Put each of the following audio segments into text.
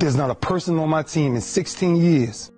There's not a person on my team in 16 years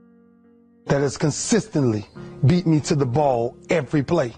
that has consistently beat me to the ball every play.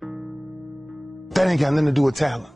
That ain't got nothing to do with talent.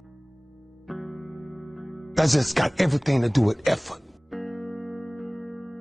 That's just got everything to do with effort.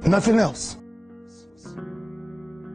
Nothing else.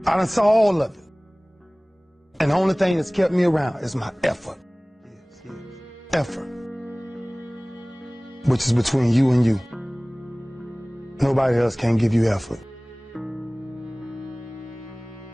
I done saw all of it. And the only thing that's kept me around is my effort. Effort. Which is between you and you. Nobody else can give you effort.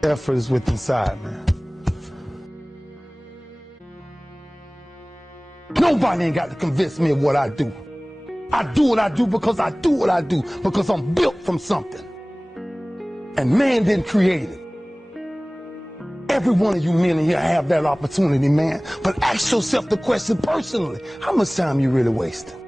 Effort is with inside, man. Nobody ain't got to convince me of what I do. I do what I do because I do what I do because I'm built from something. And man didn't create it. Every one of you men in here have that opportunity, man. But ask yourself the question personally. How much time you really wasting?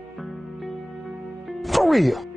For real.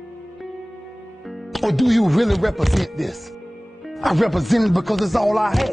Or do you really represent this? I represent it because it's all I had.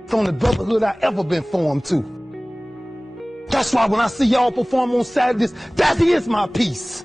It's the only brotherhood I ever been formed to. That's why when I see y'all perform on Saturdays, that is my piece.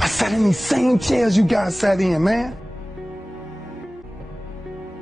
I sat in these same chairs you guys sat in, man.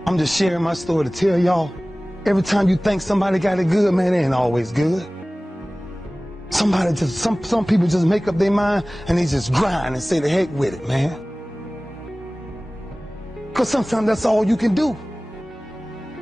I'm just sharing my story to tell y'all. Every time you think somebody got it good, man, it ain't always good. Somebody just, some, some people just make up their mind and they just grind and say the heck with it, man. Because sometimes that's all you can do.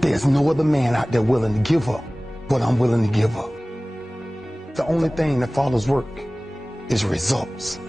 There's no other man out there willing to give up what I'm willing to give up. The only thing that follows work is results.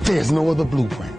There's no other blueprint.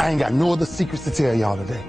I ain't got no other secrets to tell y'all today.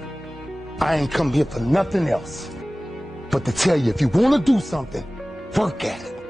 I ain't come here for nothing else but to tell you if you want to do something, work at it.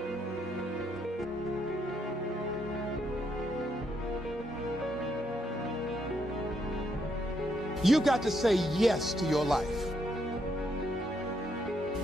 You've got to say yes to your life.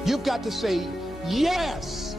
You've got to say yes.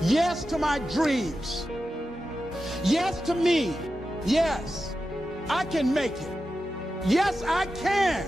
Yes to my dreams. Yes to me. Yes, I can make it. Yes, I can.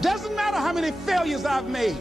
Doesn't matter how many failures I've made.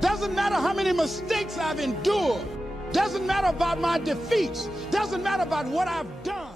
Doesn't matter how many mistakes I've endured. Doesn't matter about my defeats. Doesn't matter about what I've done.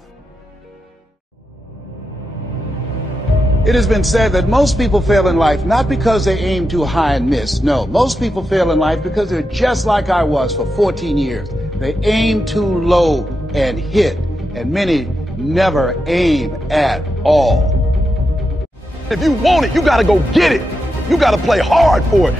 It has been said that most people fail in life not because they aim too high and miss. No, most people fail in life because they're just like I was for 14 years. They aim too low and hit, and many never aim at all. If you want it, you got to go get it. You got to play hard for it.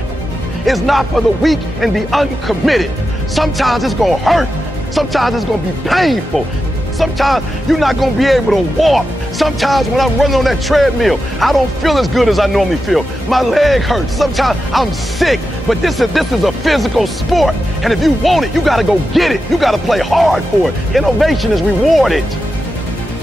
It's not for the weak and the uncommitted. Sometimes it's going to hurt. Sometimes it's going to be painful. Sometimes you're not going to be able to walk. Sometimes when I'm running on that treadmill, I don't feel as good as I normally feel. My leg hurts. Sometimes I'm sick. But this is this is a physical sport. And if you want it, you got to go get it. You got to play hard for it. Innovation is rewarded.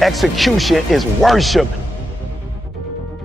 Execution is worship.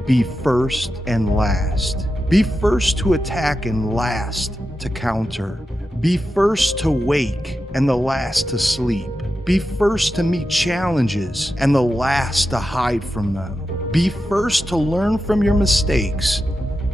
Be first and last. Be first to attack and last to counter. Be first to wake and the last to sleep. Be first to meet challenges and the last to hide from them. Be first to learn from your mistakes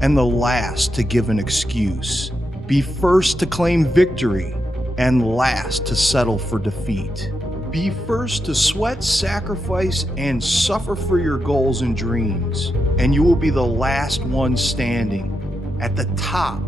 and the last to give an excuse. Be first to claim victory and last to settle for defeat. Be first to sweat, sacrifice, and suffer for your goals and dreams, and you will be the last one standing at the top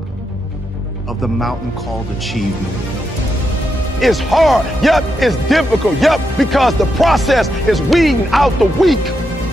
of the mountain called achievement. It's hard. Yep, it's difficult. Yep, because the process is weeding out the weak.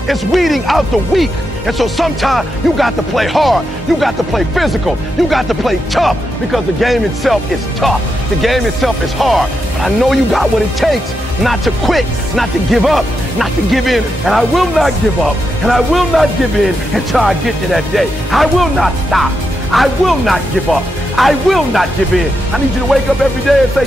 It's weeding out the weak. And so sometimes you got to play hard. You got to play physical. You got to play tough because the game itself is tough. The game itself is hard. But I know you got what it takes not to quit, not to give up, not to give in. And I will not give up. And I will not give in until I get to that day. I will not stop. I will not give up. I will not give in. I need you to wake up every day and say,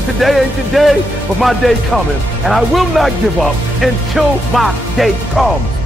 today ain't the day, but my day coming. And I will not give up until my day comes.